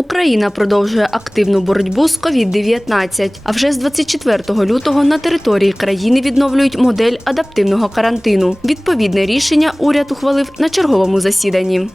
Україна продовжує активну боротьбу з COVID-19. А вже з 24 лютого на території країни відновлюють модель адаптивного карантину. Відповідне рішення уряд ухвалив на черговому засіданні.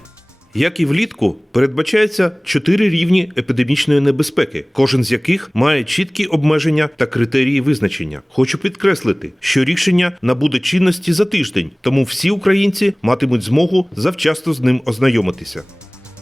Як і влітку, передбачається чотири рівні епідемічної небезпеки, кожен з яких має чіткі обмеження та критерії визначення. Хочу підкреслити, що рішення набуде чинності за тиждень, тому всі українці матимуть змогу завчасно з ним ознайомитися.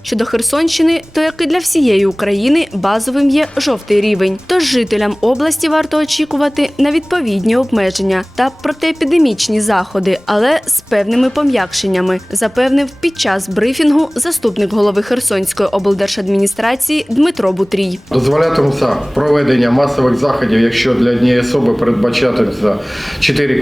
Щодо Херсонщини, то як і для всієї України базовим є жовтий рівень. Тож жителям області варто очікувати на відповідні обмеження та протиепідемічні заходи, але з певними пом'якшеннями, запевнив під час брифінгу заступник голови Херсонської облдержадміністрації Дмитро Бутрій. Дозволятимуться проведення масових заходів, якщо для однієї особи передбачатиметься 4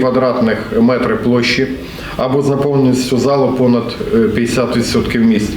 квадратних метри площі або заповнистю залу понад е, 50% місць.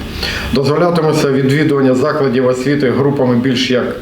Дозволятиметься відвідування закладів освіти групами більш як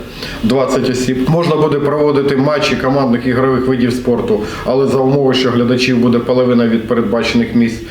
20 осіб. Можна буде проводити матчі командних ігрових видів спорту, але за умови, що глядачів буде половина від передбачених місць.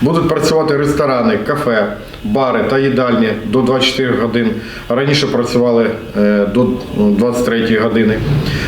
Будуть працювати ресторани, кафе, бари та їдальні до 24 годин. Раніше працювали е, до 23 години.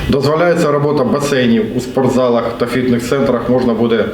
Дозволяється робота басейнів у спортзалах та фітнес-центрах. Можна буде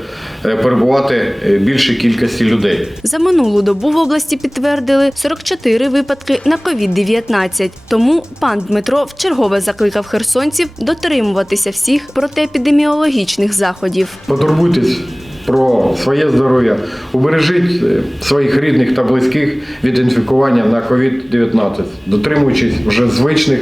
е, перебувати е, більшій кількості людей. За минулу добу в області підтвердили 44 випадки на COVID-19. Тому пан Дмитро вчергове закликав херсонців дотримуватися всіх протиепідеміологічних заходів. Потурбуйтесь про своє здоров'я, убережіть е, своїх рідних та близьких від інфікування на COVID-19, дотримуючись вже звичних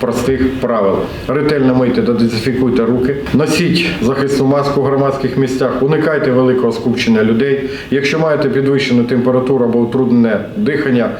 простих правил. Ретельно мийте та дезінфікуйте руки, носіть захисну маску в громадських місцях, уникайте великого скупчення людей. Якщо маєте підвищену температуру або утруднене дихання,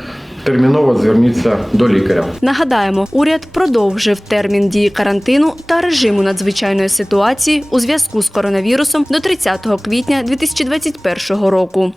терміново зверніться до лікаря. Нагадаємо, уряд продовжив термін дії карантину та режиму надзвичайної ситуації у зв'язку з коронавірусом до 30 квітня 2021 року.